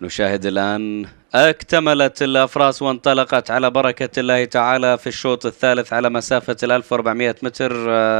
نشاهد الآن اكتملت الأفراس وانطلقت على بركة الله تعالى في الشوط الثالث على مسافة ال 1400 متر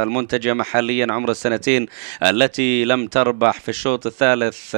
المنتجة محليا عمر السنتين التي لم تربح في الشوط الثالث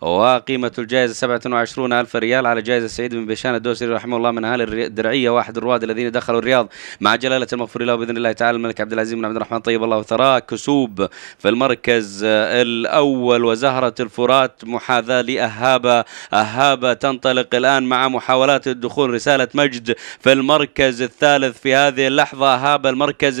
وقيمة الجائزة 27 ألف ريال على جائزة سعيد بن بشان الدوسري رحمه الله من أهل الدرعية واحد الرواد الذين دخلوا الرياض مع جلالة المغفور له بإذن الله تعالى الملك عبد العزيز بن عبد الرحمن طيب الله ثراه كسوب في المركز الأول وزهرة الفرات محاذاة لأهابة أهابة تنطلق الآن الآن مع محاولات الدخول رسالة مجد في المركز الثالث في هذه اللحظة. هاب المركز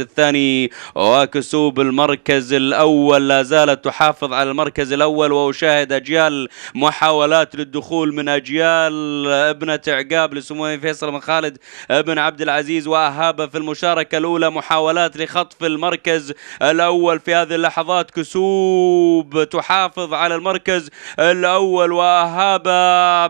الثاني وكسوب المركز الأول. لا زالت تحافظ على المركز الأول وأشاهد أجيال محاولات للدخول من أجيال ابنة عقاب لسمو فيصل بن خالد بن عبد العزيز. وأهاب في المشاركة الأولى محاولات لخطف المركز الأول في هذه اللحظات. كسوب تحافظ على المركز الأول. وأهاب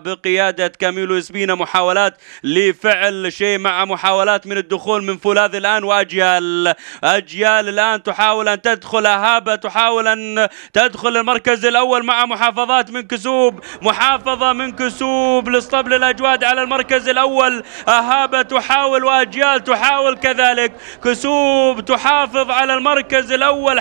بقيادة كم كاميلو اسبينا محاولات لفعل شيء مع محاولات من الدخول من فولاذ الآن وأجيال. أجيال الآن تحاول أن تدخل اهابه تحاول أن تدخل المركز الأول مع محافظات من كسوب. محافظة من كسوب لاسطبل الأجواد على المركز الأول. اهابه تحاول وأجيال تحاول كذلك. كسوب تحافظ على المركز الأول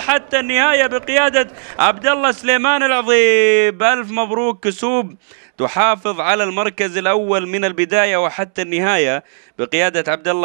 حتى النهاية بقيادة عبد الله سليمان العظيم. ألف مبروك كسوب تحافظ على المركز الأول من البداية وحتى النهاية بقيادة عبد الله